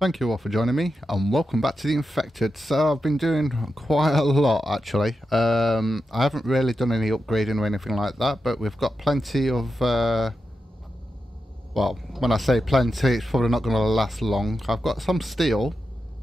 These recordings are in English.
Thank you all for joining me and welcome back to the Infected. So I've been doing quite a lot actually. Um, I haven't really done any upgrading or anything like that, but we've got plenty of... Uh, well, when I say plenty, it's probably not going to last long. I've got some steel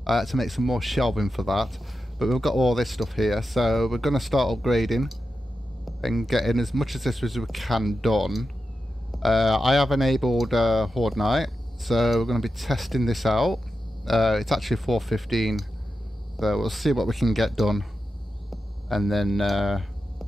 uh, to make some more shelving for that, but we've got all this stuff here. So we're going to start upgrading and getting as much of this as we can done. Uh, I have enabled uh, Horde Night, so we're going to be testing this out. Uh, it's actually 4.15, so we'll see what we can get done. And then, uh,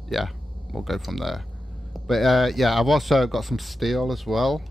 yeah, we'll go from there. But uh, yeah, I've also got some steel as well.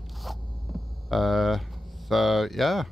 Uh, so, yeah.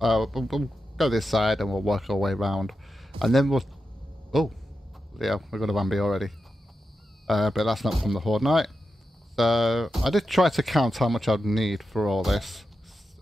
Uh, we'll, we'll go this side and we'll work our way around. And then we'll... Oh, yeah, we've got a Vambi already. Uh, but that's not from the Horde Night. So I did try to count how much I'd need for all this,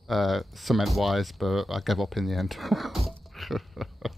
uh, cement-wise, but I gave up in the end.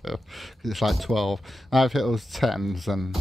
it's like 12. Now if it was 10s, then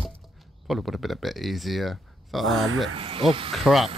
probably would have been a bit easier. So, uh, oh crap.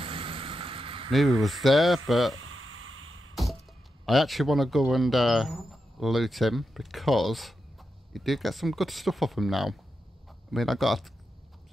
Knew he was there, but I actually want to go and uh, loot him because you do get some good stuff off him now. I mean, I got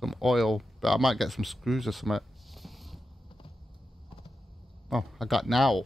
some oil, but I might get some screws or something. Oh, I got now.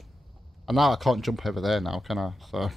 And now I can't jump over there now, can I? So,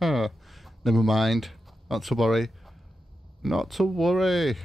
never mind. Not to worry. Not to worry.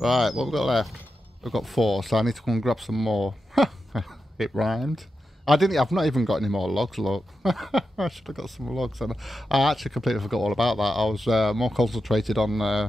Right, what we got left? We've got four, so I need to go and grab some more. it rhymed. I didn't. I've not even got any more logs. Look, I should have got some logs. And I actually completely forgot all about that. I was uh, more concentrated on uh,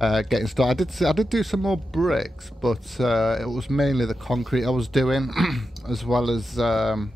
uh, getting started. I did. I did do some more bricks, but uh, it was mainly the concrete I was doing, as well as um,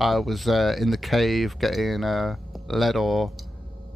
I was uh, in the cave getting uh, lead ore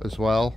as well,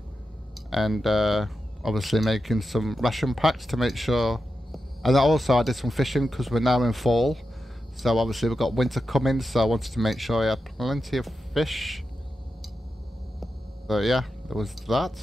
and uh, obviously making some ration packs to make sure. And also I did some fishing because we're now in fall, so obviously we've got winter coming. So I wanted to make sure I had plenty of fish. So yeah, there was that.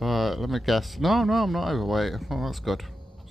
But let me guess. No, no, I'm not overweight. Oh, that's good.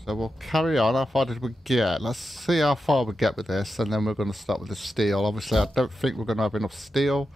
So we'll carry on. How far did we get? Let's see how far we get with this, and then we're going to start with the steel. Obviously, I don't think we're going to have enough steel.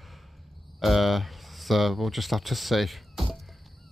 Uh, so we'll just have to see.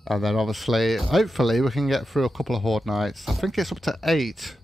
And then obviously, hopefully, we can get through a couple of Horde Nights. I think it's up to 8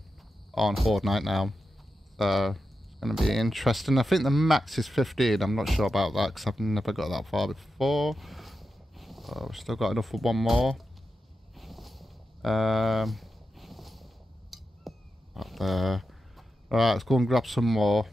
on Horde Night now. So it's going to be interesting. I think the max is 15. I'm not sure about that because I've never got that far before. Oh, we've still got enough for one more. Um, up there. Alright, let's go and grab some more.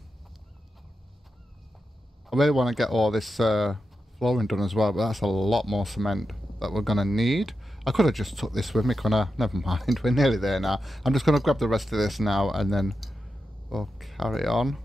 I really want to get all this uh, flooring done as well, but that's a lot more cement that we're going to need. I could have just took this with me, couldn't I? Never mind, we're nearly there now. I'm just going to grab the rest of this now and then we'll carry on.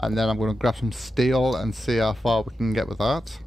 And then I'm going to grab some steel and see how far we can get with that.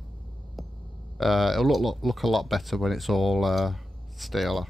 Uh, it'll look, look, look a lot better when it's all uh, steel,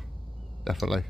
definitely.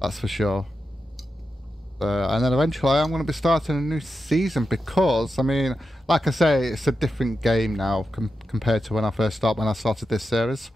That's for sure. Uh, and then eventually I'm going to be starting a new season because, I mean, like I say, it's a different game now com compared to when I first started, when I started this series.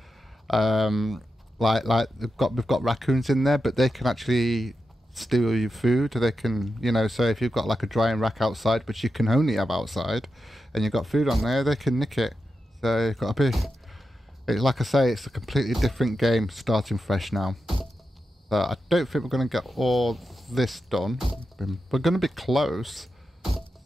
Um, like, like we've got we've got raccoons in there, but they can actually steal your food. They can, you know, so if you've got like a drying rack outside, which you can only have outside, and you've got food on there, they can nick it. So you've got to be it, like I say, it's a completely different game starting fresh now. So I don't think we're going to get all this done. We're going to be close.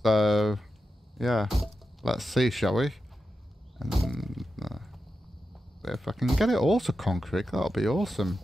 So, yeah. Let's see, shall we? And, uh, if I can get it all to concrete, that'll be awesome.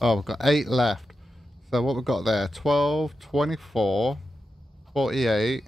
Oh, we've got eight left. So what we've got there, 12, 24, 48,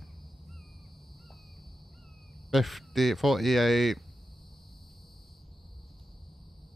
50, 48,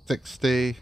60,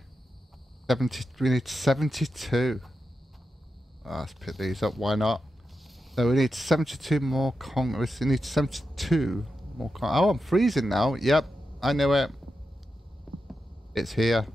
70, we need 72. Let's pick these up, why not? So we need 72 more con, we need 72 more con, oh I'm freezing now, yep, I know it. It's here.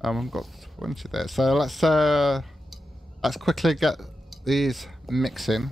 Um, I've got 20 there, so let's, uh, let's quickly get these mixing.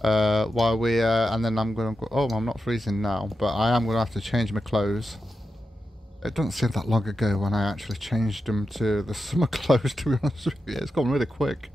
Uh, while we, uh, and then I'm gonna go, oh, I'm not freezing now, but I am gonna have to change my clothes. It doesn't seem that long ago when I actually changed them to the summer clothes, to be honest with you. It's gone really quick.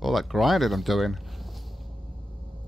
All that grinding I'm doing.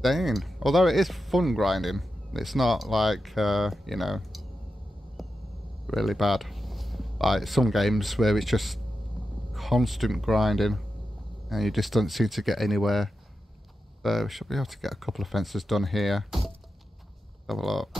Dang. Although it is fun grinding. It's not like, uh, you know, really bad. Like some games where it's just constant grinding and you just don't seem to get anywhere. So we should be able to get a couple of fences done here. Have a look.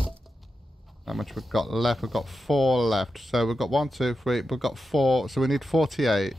How much we've got left? We've got four left. So we've got one, two, three. We've got four. So we need 48.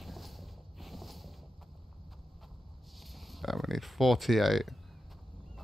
We need 48.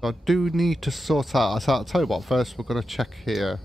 So I do need to sort out. I'll tell you what, first we're going to check here.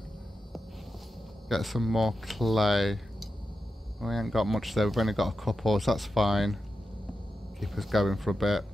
Get some more clay. We ain't got much there. We've only got a couple, so that's fine. Keep us going for a bit.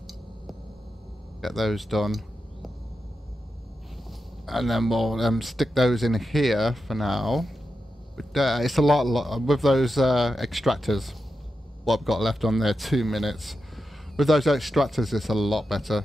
Get those done. And then we'll um, stick those in here for now. But, uh, it's a lot, lot with those uh, extractors. What I've got left on there, two minutes. With those extractors, it's a lot better.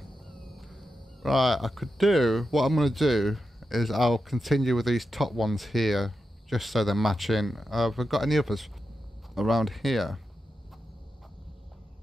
Right, I could do, what I'm going to do is I'll continue with these top ones here, just so they're matching. Uh, have we got any others around here?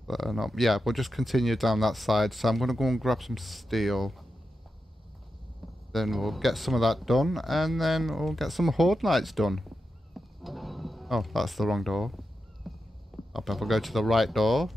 Uh, yeah, we'll just continue down that side. So I'm going to go and grab some steel. Then we'll get some of that done, and then we'll get some horde nights done. Oh, that's the wrong door. I'll better go to the right door.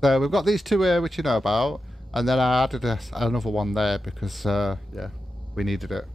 So we've got these two here, which you know about. And then I added a, another one there because, uh, yeah, we needed it.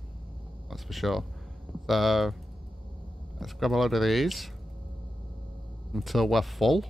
That's for sure. So, let's grab a load of these until we're full.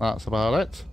That's about it.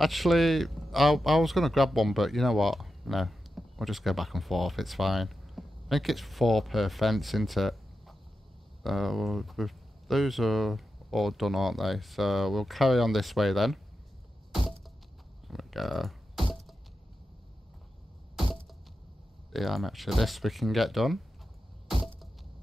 Actually, I, I was going to grab one, but you know what? No. We'll just go back and forth. It's fine. I think it's four per fence, isn't it? Those are all done, aren't they? So we'll carry on this way then. There we go. Yeah, much of this we can get done.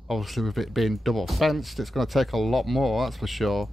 Obviously with it being double fenced, it's going to take a lot more, that's for sure.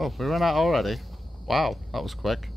Oh, we ran out already? Wow, that was quick.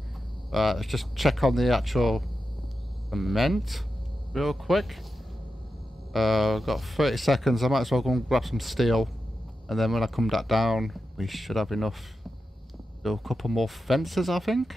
Uh, let's just check on the actual cement real quick. Uh, I've got 30 seconds. I might as well go and grab some steel. And then when I come back down, we should have enough. Do a couple more fences, I think.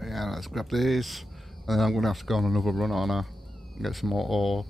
Yeah, let's grab these. And then I'm going to have to go on another run on. And get some more ore.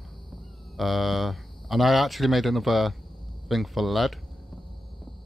Uh, and I actually made another thing for lead.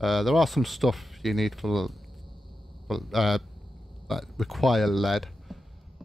Uh, there are some stuff you need for, for uh, that require lead.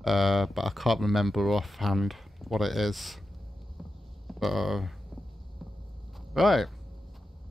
Uh, but I can't remember offhand what it is. So, right.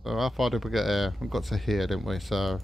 So how far did we get here? We got to here, didn't we? So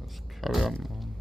let's carry on.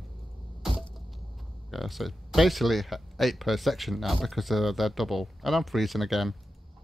Yeah, so it's basically eight per section now because uh, they're double. And I'm freezing again.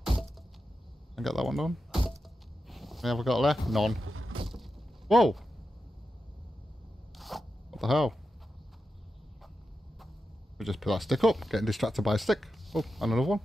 I got that one done. How we got left? None. Whoa! What the hell? We just put that stick up, getting distracted by a stick. Oh, and another one.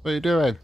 What are you doing?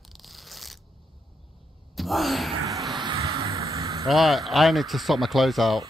Right, I need to sort my clothes out.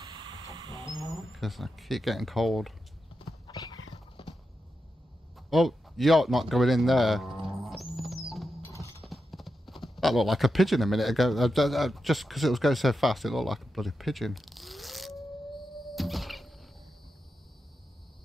Because I keep getting cold. Oh, you're not going in there. That looked like a pigeon a minute ago. Just because it was going so fast, it looked like a bloody pigeon.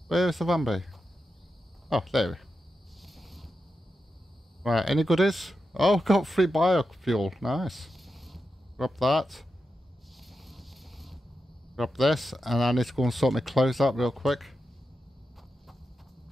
Where's the Vambi? Oh, there. Right, any goodies? Oh, got free biofuel. Nice. Grab that. Grab this, and I need to go and sort my clothes out real quick.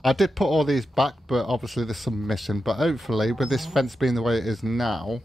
I did put all these back, but obviously there's some missing. But hopefully, with this fence being the way it is now,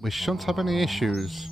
we shouldn't have any issues.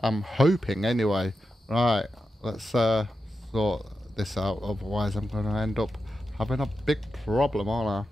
I'm hoping anyway. Right, let's uh, sort this out. Otherwise, I'm going to end up having a big problem, aren't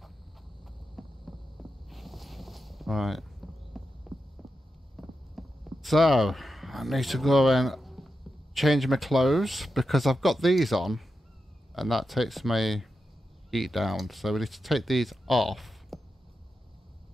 I? Right. So, I need to go and change my clothes because I've got these on and that takes my heat down. So we need to take these off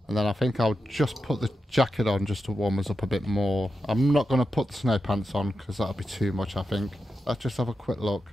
and then I think I'll just put the jacket on just to warm us up a bit more. I'm not going to put the snow pants on because that'll be too much, I think. Let's just have a quick look.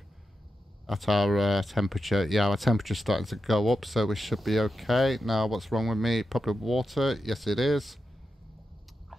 at our uh, temperature. Yeah, our temperature's starting to go up, so we should be okay. Now, what's wrong with me? Probably water. Yes, it is.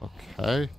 Okay.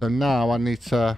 So now I need to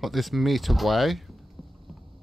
put this meat away.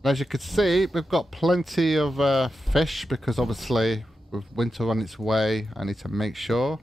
as you can see, we've got plenty of uh, fish because obviously with winter on its way, I need to make sure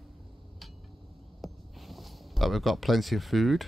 that we've got plenty of food,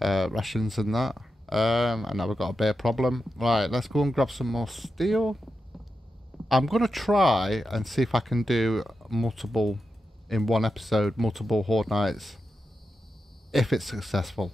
uh, rations and that. Um, and now we've got a bear problem. Right, let's go and grab some more steel. I'm going to try and see if I can do multiple, in one episode, multiple Horde Nights. If it's successful.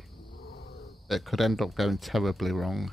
It could end up going terribly wrong.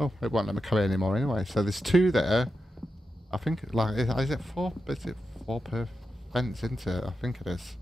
Oh, it won't let me carry anymore anyway. So there's two there. I think, like, is it four? Is it four per fence, isn't it? I think it is.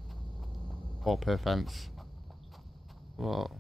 Four per fence. What?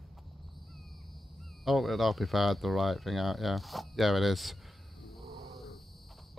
Oh, it'd help if I had the right thing out, yeah. Yeah, it is.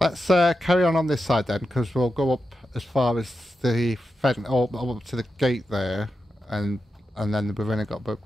Let's uh, carry on on this side then, because we'll go up as far as the fence, or, up to the gate there, and and then we've only got, but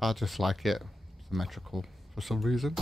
I just like it symmetrical for some reason.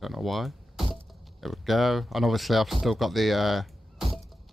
Don't know why. There we go. And obviously I've still got the uh,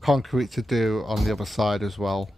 concrete to do on the other side as well.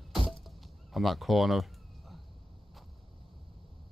On that corner.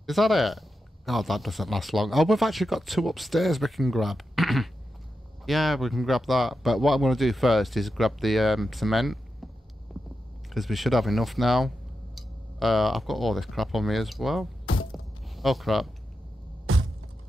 Is that it? Oh, that doesn't last long. Oh, we've actually got two upstairs we can grab. yeah, we can grab that. But what I'm going to do first is grab the um, cement. Because we should have enough now. Uh, I've got all this crap on me as well. Oh, crap.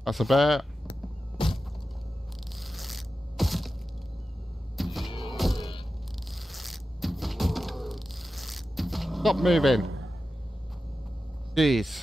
That's a bear. Stop moving. Jeez.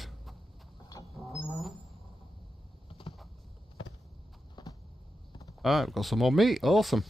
Alright, we've got some more meat. Awesome.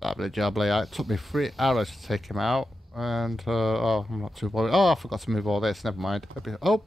Lovely jubbly. It took me three hours to take him out. And, uh, oh, I'm not too worried. Oh, I forgot to move all this. Never mind. Oh!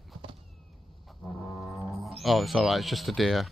Oh, it's alright. It's just a deer.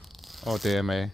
Oh, dear me.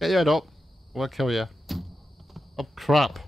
Get your head up. We'll kill you. Oh, crap.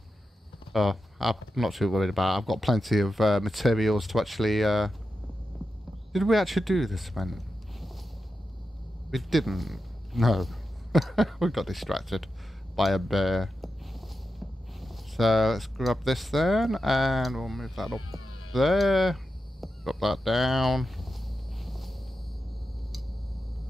Oh, I'm not too worried about it. I've got plenty of uh, materials to actually... Uh... Did we actually do this, man? We didn't. No. we got distracted by a bear. So let's grab this then, and we'll move that up there. Drop that down.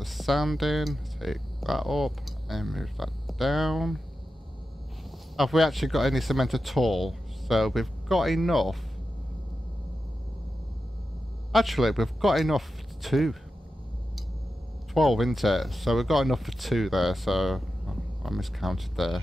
The sand in, take that up, and move that down. Have we actually got any cement at all? So we've got enough. Actually, we've got enough for two. 12, isn't it? So we've got enough for two there, so I miscounted there.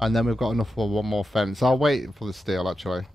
And then we've got enough for one more fence. I'll wait for the steel, actually.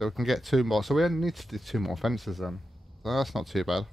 So we can get two more. So we only need to do two more fences then. So that's not too bad.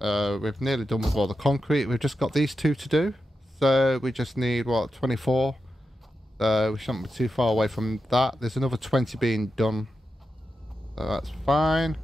Uh, we've nearly done with all the concrete. We've just got these two to do. So we just need, what, 24? Uh, we shouldn't be too far away from that. There's another 20 being done. So that's fine.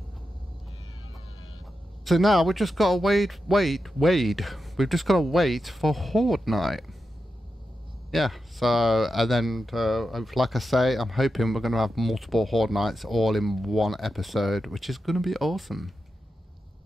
So now we've just got to wait, wait, wait. We've just got to wait for Horde Night. Yeah, so, and then, uh, like I say, I'm hoping we're going to have multiple Horde Nights all in one episode, which is going to be awesome.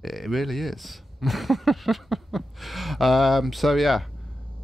It really is. um, so, yeah.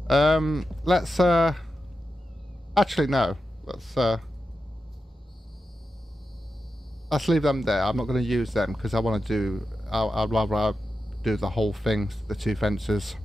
Um, let's, uh, Actually, no. Let's uh, let's leave them there. I'm not going to use them because I want to do. I'll, I'd rather do the whole thing, the two fences.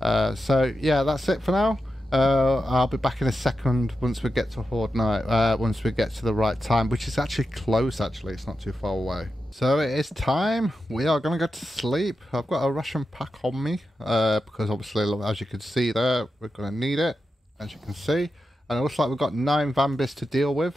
Uh, so yeah, that's it for now. Uh, I'll be back in a second once we get to Horde Night. Uh, once we get to the right time, which is actually close. Actually, it's not too far away. So it is time. We are going to go to sleep. I've got a ration pack on me uh, because obviously, as you can see there, we're going to need it. As you can see. And it looks like we've got nine Vambies to deal with.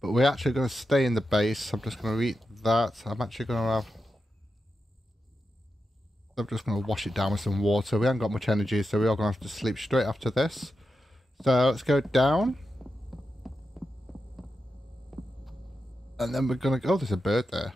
But we're actually going to stay in the base. I'm just going to eat that. I'm actually going to have... I'm just going to wash it down with some water. We haven't got much energy, so we are going to have to sleep straight after this. So let's go down. And then we're going to go... Oh, there's a bird there.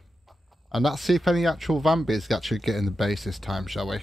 And let's see if any actual Vambies actually get in the base this time, shall we?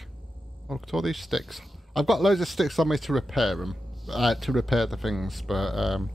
Oh, look at all these sticks. I've got loads of sticks on me to repair them uh, to repair the things, but um,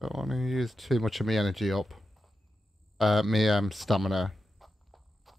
Don't want to use too much of my energy up. Uh, me um, stamina.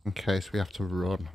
In case we have to run.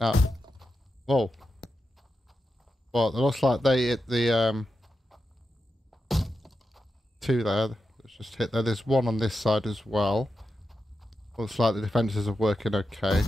Now, whoa. Well, it looks like they hit the um, two there. Let's just hit there. There's one on this side as well. Looks like the defences are working okay.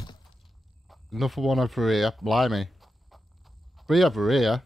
Another one over here. Blimey. Three over here.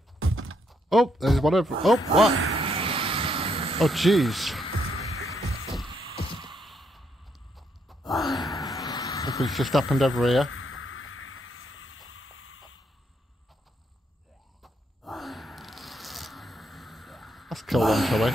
Oh, there's one over... Oh, what? Oh, jeez. Something's just happened over here. Let's kill one, shall we?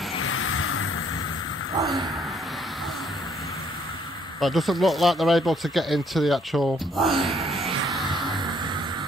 But it doesn't look like they're able to get into the actual...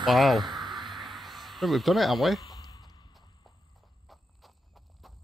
Wow. I think we've done it, haven't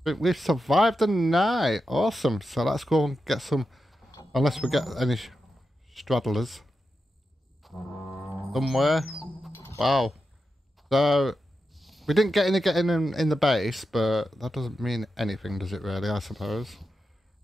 we? We've survived the night. Awesome. So let's go and get some... Unless we get any straddlers. Somewhere. Wow. So, we didn't get any getting in, in the base, but that doesn't mean anything, does it really, I suppose?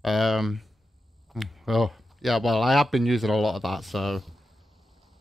Um, oh, yeah, well, I have been using a lot of that, so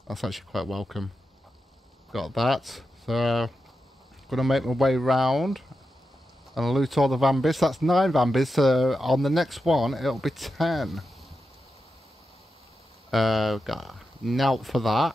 that's actually quite welcome. Got that. So, gonna make my way round and loot all the Vambies. That's nine Vambies, so on the next one, it'll be ten. Uh, got note for that.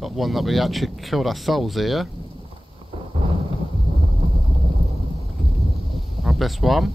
Got one that we actually killed ourselves here. Grab this one.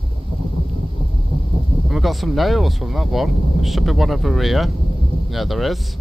And we got some nails from that one. There should be one over here. Yeah, there is.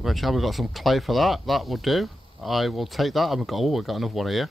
Which have we got some clay for that? That will do. I will take that. And we've got, oh, we've got another one here.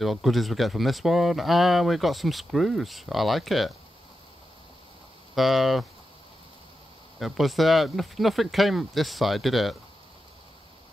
See what goodies we get from this one. And we've got some screws. I like it. So, yeah, was there nothing came this side, did it?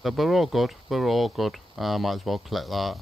So we're all good. We're all good. I might as well collect that.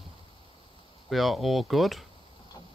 We are all good.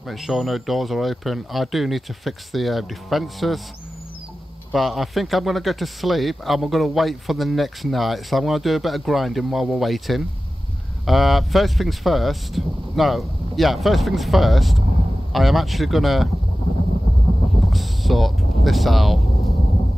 Make sure no doors are open. I do need to fix the uh, defences. But I think I'm going to go to sleep and we're going to wait for the next night. So I'm going to do a bit of grinding while we're waiting. Uh, first things first. No, yeah, first things first. I am actually to sort this out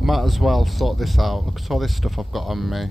might as well sort this out. Look at all this stuff I've got on me.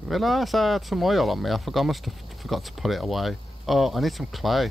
Realise I had some oil on me. I forgot, I must have forgot to put it away. Oh, I need some clay.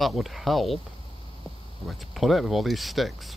That would help. Where to put it with all these sticks.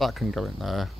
That can go in there.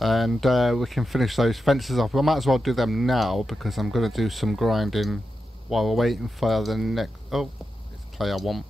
And uh, we can finish those fences off. We might as well do them now because I'm going to do some grinding while we're waiting for the next... Oh, it's clay I want.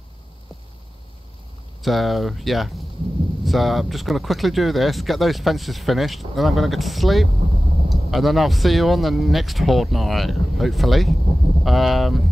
So, yeah. So I'm just going to quickly do this, get those fences finished, then I'm going to go to sleep, and then I'll see you on the next Horde night, hopefully. Um,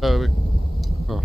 so we, oh,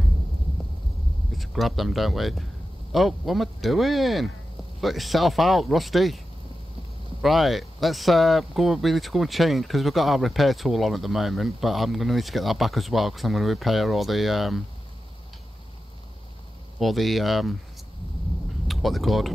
need to grab them, don't we? Oh, what am I doing? Sort yourself out, Rusty. Right, let's uh, go. We need to go and change because we've got our repair tool on at the moment, but I'm going to need to get that back as well because I'm going to repair all the um, or the um, what they called,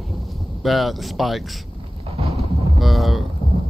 uh, the spikes. Uh,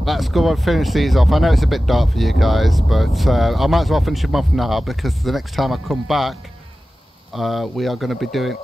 let's go and finish these off. I know it's a bit dark for you guys, but uh, I might as well finish them off now because the next time I come back, uh, we are going to be doing.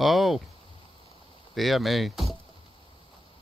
Oh, dear me.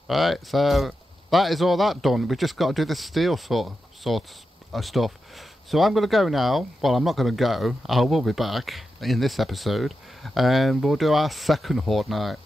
Right, so that is all that done. We've just got to do the steel sort sort of stuff. So I'm going to go now. Well, I'm not going to go. I will be back in this episode. And we'll do our second Horde night.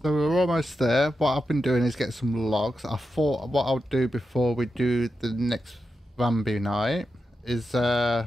So we're almost there. What I've been doing is get some logs. I thought what I'll do before we do the next Vambi night is uh,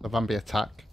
the Vambi attack,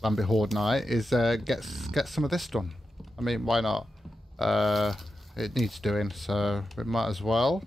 Vambi Horde night, is uh, get, get some of this done. I mean, why not? Uh, it needs doing, so we might as well.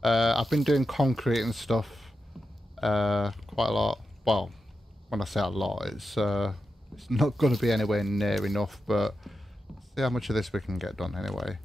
Uh, I've been doing concrete and stuff uh, quite a lot. Well, when I say a lot, it's uh, it's not going to be anywhere near enough, but see how much of this we can get done anyway.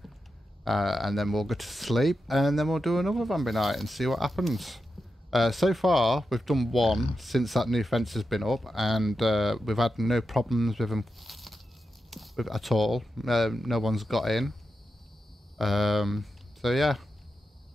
Uh, and then we'll go to sleep, and then we'll do another Vambi night and see what happens. Uh, so far, we've done one since that new fence has been up, and uh, we've had no problems with them at all. Uh, no one's got in. Um, so yeah,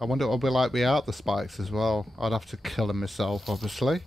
I wonder what it'll be like without the spikes as well. I'd have to kill them myself, obviously.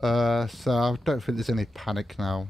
Uh, so I don't think there's any panic now.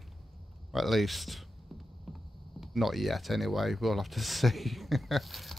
At least, not yet anyway. We'll have to see.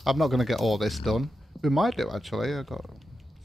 I'm not going to get all this done. We might do actually. I got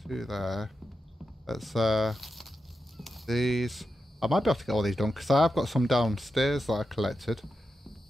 two there. Let's uh, these. I might be able to get all these done because I've got some downstairs that I collected.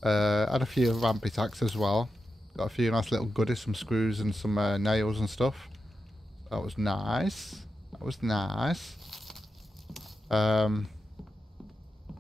Uh, had a few ramp attacks as well. Got a few nice little goodies, some screws and some uh, nails and stuff. That was nice. That was nice. Um,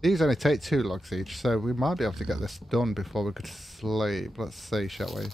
these only take two logs each, so we might be able to get this done before we could sleep. Let's see, shall we?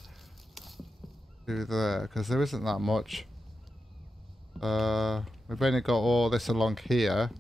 Do there, because there isn't that much. Uh, we've only got all this along here.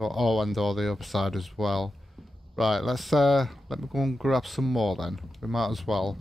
Oh, and all the other side as well. Right, let's uh, let me go and grab some more then. We might as well.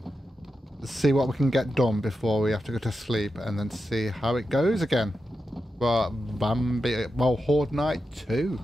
Let's see what we can get done before we have to go to sleep and then see how it goes again. But Vambi, well, Horde Night 2.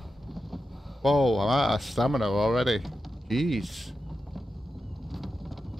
Whoa, I'm out of stamina already. Jeez.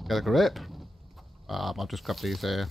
Get a grip. Um, I'll just grab these here.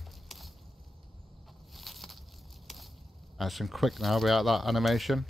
Nice and quick now without that animation.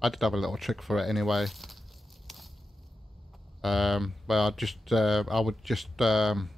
I did have a little trick for it anyway. Um, but I just, uh, I would just, um,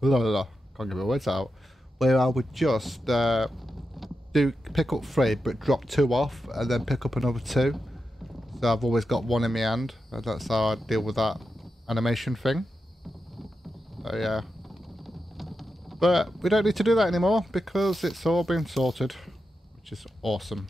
blah, can't get my words out. Where I would just uh, do pick up three, but drop two off, and then pick up another two. So I've always got one in my hand. And that's how I deal with that animation thing. So yeah. But we don't need to do that anymore because it's all been sorted, which is awesome.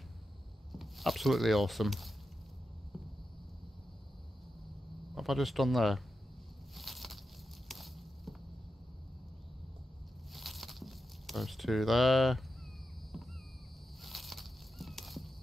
Absolutely awesome. What have I just done there? Those two there.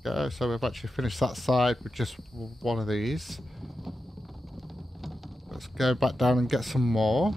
Go. So we've actually finished that side with just one of these. Let's go back down and get some more.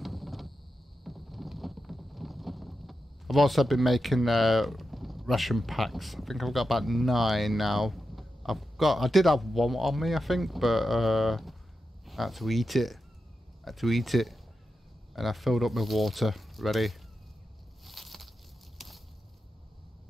I've also been making uh, ration packs. I think I've got about nine now. I've got, I did have one on me, I think, but uh, I had to eat it. I had to eat it. And I filled up my water. Ready.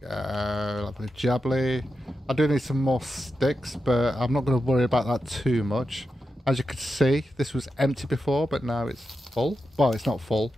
Go. Like the jabbly. I do need some more sticks, but I'm not going to worry about that too much. As you can see, this was empty before, but now it's full. Well, it's not full,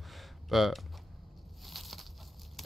but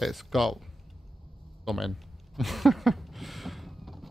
it's got some in.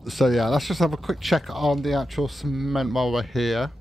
so yeah, let's just have a quick check on the actual cement while we're here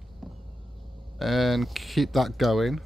and keep that going.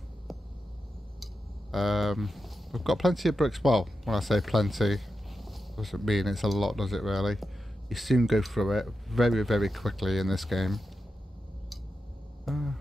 Um, we've got plenty of bricks. Well, when I say plenty, doesn't mean it's a lot, does it really? You soon go through it very, very quickly in this game. Uh,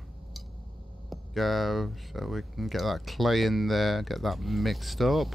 go, so we can get that clay in there, get that mixed up.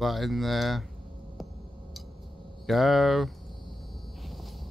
That in there. Go.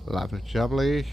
Lava jubbly.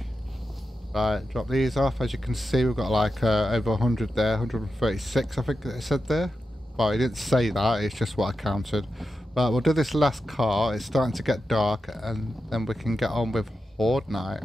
Right, drop these off. As you can see, we've got like uh, over 100 there, 136 I think it said there. Well, it didn't say that, it's just what I counted. But we'll do this last car. It's starting to get dark, and then we can get on with Horde Night.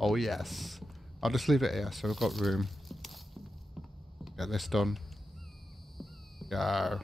Oh, yes. I'll just leave it here, so we've got room. Get this done. Go.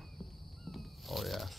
Oh, yes.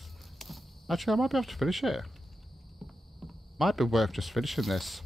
Actually, I might be able to finish it. Might be worth just finishing this.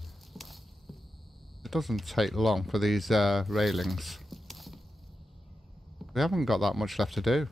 It doesn't take long for these uh, railings. We haven't got that much left to do.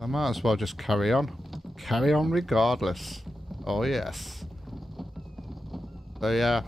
I might as well just carry on. Carry on regardless. Oh yes. So yeah.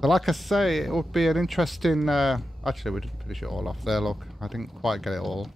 So like I say, it would be an interesting... Uh, actually, we didn't finish it all off there, look. I didn't quite get it all.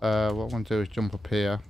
Uh, what I want to do is jump up here.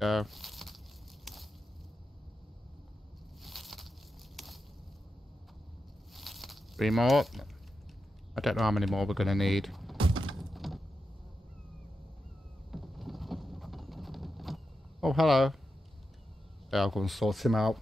Yeah. Three more. I don't know how many more we're going to need. Oh, hello. Yeah, I'll go and sort him out.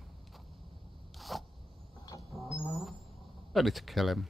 Don't need to kill him.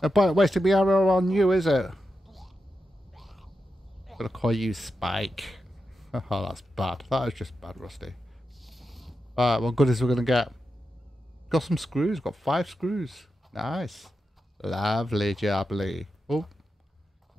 No point wasting my arrow on you, is it? I'm gonna call you Spike. oh, that's bad. That is just bad, Rusty. Alright, what good is we're gonna get? Got some screws. Got five screws. Nice. Lovely jubbly. Oh.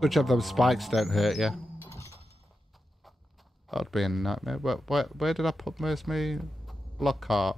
Good job those spikes don't hurt you. That'd be a nightmare. Where, where, where did I put most me? Lockhart.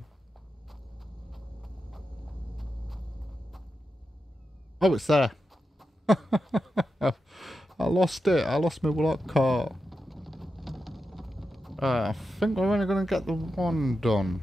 Oh, it's there. I lost it. I lost my Lockhart. Uh, I think we're only going to get the one done.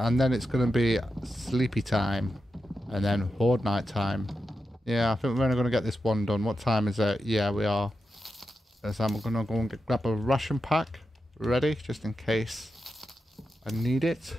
And then it's going to be sleepy time. And then horde night time. Yeah, I think we're only going to get this one done. What time is it? Yeah, we are. So I'm going to go and get, grab a ration pack ready, just in case I need it.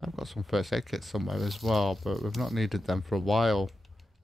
I've got some first aid kits somewhere as well, but we've not needed them for a while.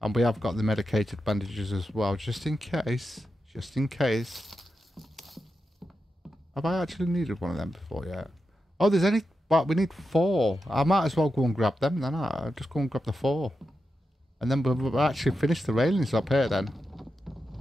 And we have got the medicated bandages as well, just in case. Just in case. Have I actually needed one of them before yet? Oh, there's any... But we need four. I might as well go and grab them then. I'll just go and grab the four. And then we'll actually finish the railings up here then.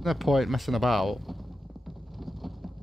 No point messing about.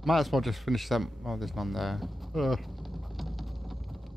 Might as well just finish them. Oh, there's none there. Ugh.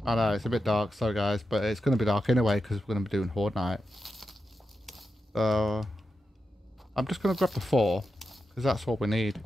I know, it's a bit dark, sorry guys, but it's going to be dark anyway because we're going to be doing Horde Night. So, I'm just going to grab the four because that's what we need.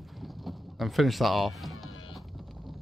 And finish that off.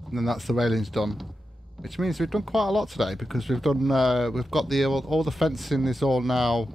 And then that's the railings done. Which means we've done quite a lot today because we've done, uh, we've got the, all, all the fencing is all now,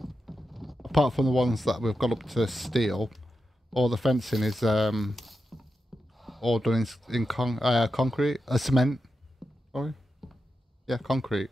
apart from the ones that we've got up to steel, all the fencing is um, all done in, in con uh, concrete, uh, cement. Sorry. Yeah, concrete.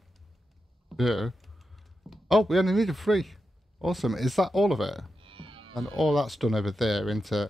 Yeah. Oh, we only needed three. Awesome. Is that all of it? And all that's done over there into...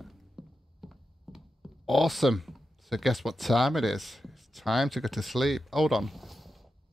Awesome. So guess what time it is? Time to go to sleep. Hold on.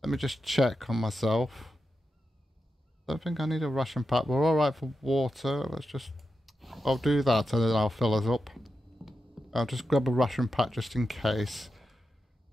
Let me just check on myself. Don't think I need a ration pack. We're alright for water. Let's just... I'll do that and then I'll fill us up. I'll just grab a ration pack just in case.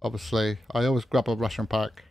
Obviously, I always grab a ration pack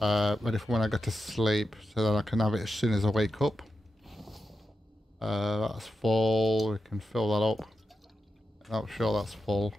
uh, ready for when I go to sleep so that I can have it as soon as I wake up. Uh, that's full. We can fill that up. Not sure that's full.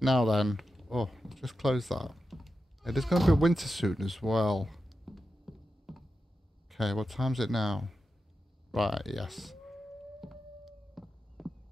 Now then. Oh, just close that. It is going to be a winter soon as well. Okay, what time's it now? Right, yes.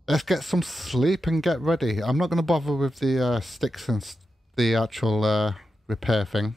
Let's get some sleep and get ready. I'm not going to bother with the uh, sticks and the actual uh, repair thing.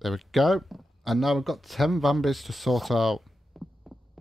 There we go. And now we've got 10 Vambies to sort out.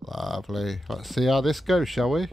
Lovely. Let's see how this goes, shall we?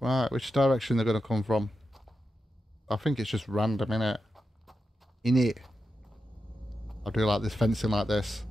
Right, which direction they're going to come from? I think it's just random, innit? In it. I do like this fencing like this.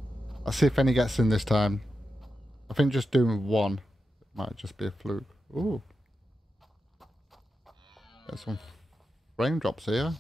I'll see if any gets in this time. I think just doing one might just be a fluke. Ooh. There's some frame drops here.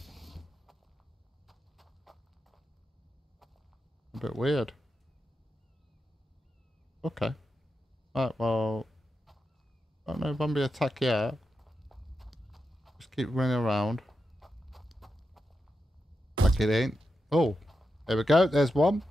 A bit weird. Okay. Alright, well... I don't know if I'm yet. Just keep running around. Like it ain't. Oh, there we go. There's one.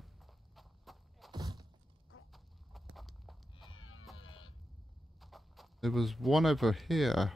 There was one over here.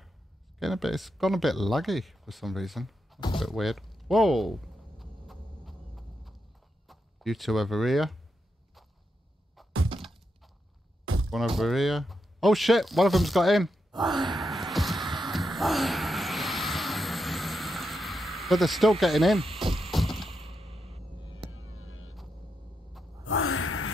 It's getting a bit. It's gone a bit laggy for some reason. That's a bit weird. Whoa. You two over here. One over here. Oh shit, one of them's got in. But they're still getting in.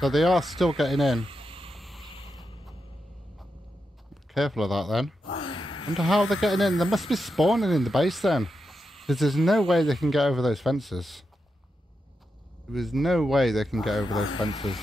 So they are still getting in. Careful of that then. Wonder how they're getting in. They must be spawning in the base then. Because there's no way they can get over those fences. There's no way they can get over those fences.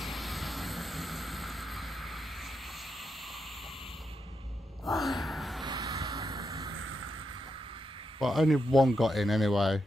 Well, only one got in anyway.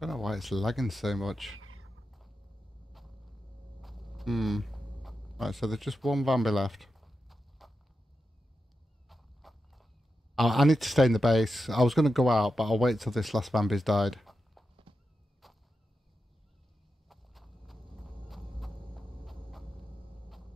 I don't know why it's lagging so much. Hmm. Right, so there's just one Vambi left. I need to stay in the base. I was going to go out, but I'll wait till this last Vambi's died.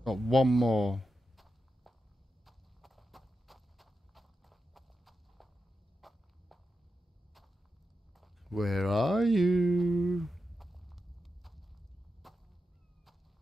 Got one more. Where are you?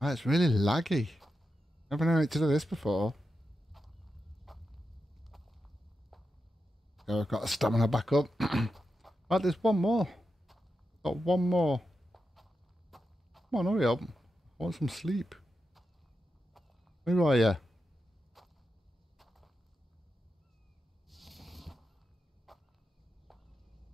That's really laggy. Never known it to do this before. So I've got a stamina back up. right, there's one more. Got one more. Come on, hurry up. I want some sleep. Where are you?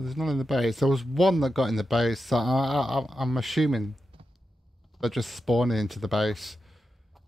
There's none in the base. There was one that got in the base. So I, I'm assuming they're just spawning into the base.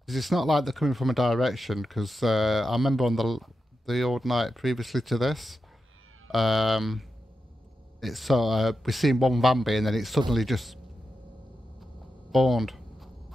Because it's not like they're coming from a direction. Because uh, I remember on the the old night previously to this, um, it's so we seen one Vambi and then it suddenly just spawned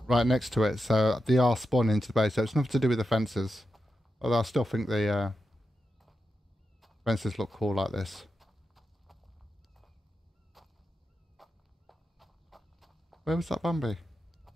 right next to it. So they are spawning into the base. So it's nothing to do with the fences. Although I still think the uh, fences look cool like this. Where was that Vambi?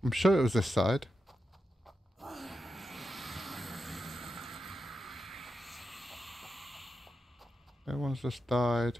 I'm sure it was this side. Everyone's just died.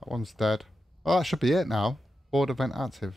That one's dead. Oh, that should be it now. Horde event active.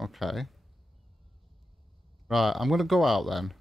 Okay. Right, I'm going to go out then.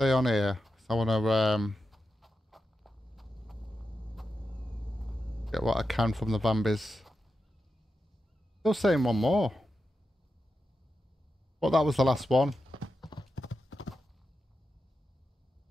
Stay on here. I want to um, get what I can from the Vambis. Still saying one more. Well, that was the last one.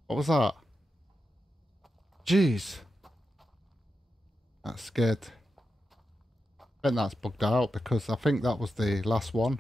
What was that? Jeez. That's scared. I think that's bugged out because I think that was the last one.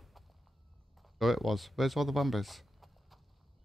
Oh, it was. Where's all the Vambis?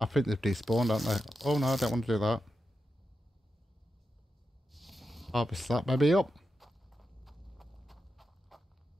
I think they've despawned, haven't they? Oh no, I don't want to do that. Harvest that baby up.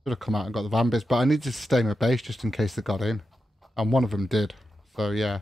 Should have come out and got the Vambis, but I need to stay in my base just in case they got in. And one of them did. So yeah.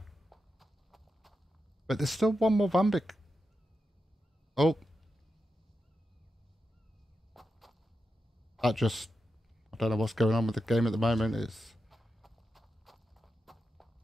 But there's still one more Vambi. Oh. That just... I don't know what's going on with the game at the moment. It's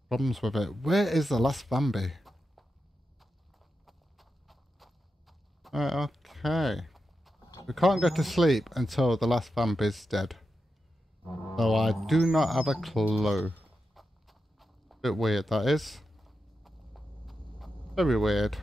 problems with it. Where is the last Vambi? Okay. We can't go to sleep until the last Vambi's dead. So I do not have a clue. Bit weird that is. Very weird.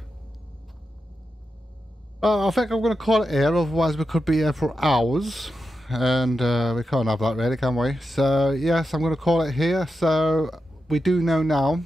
Well, I think I'm going to call it here, otherwise we could be here for hours. And uh, we can't have that really, can we? So, yes, I'm going to call it here. So, we do know now,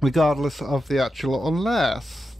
regardless of the actual, unless.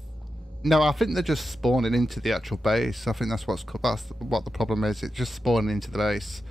No, I think they're just spawning into the actual base. I think that's what's that's what the problem is. It's just spawning into the base.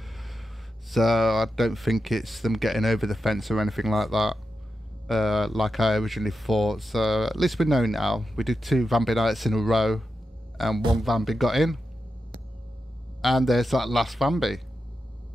So I don't think it's them getting over the fence or anything like that. Uh, like I originally thought. So at least we know now. We did two Vambi nights in a row, and one Vambi got in. And there's that last Vambi,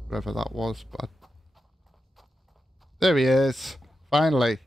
whoever that was. But there he is. Finally.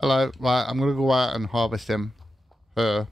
Hello. Right, I'm going to go out and harvest him. Her.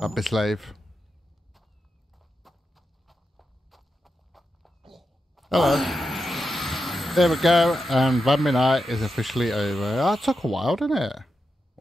Happy slave. Hello. There we go, and Vambi night is officially over. That took a while, didn't it?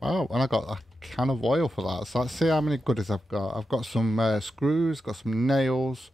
Wow, and I got a can of oil for that. So let's see how many goodies I've got. I've got some uh, screws, got some nails,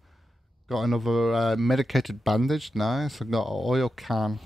got another uh, medicated bandage. Nice. I've got an oil can.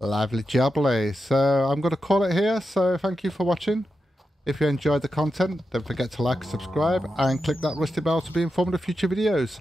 Lively jubbly. So I'm going to call it here. So thank you for watching. If you enjoyed the content, don't forget to like, subscribe, and click that rusty bell to be informed of future videos.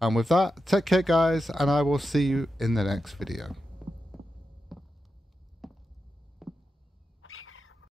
And with that, take care guys, and I will see you in the next video.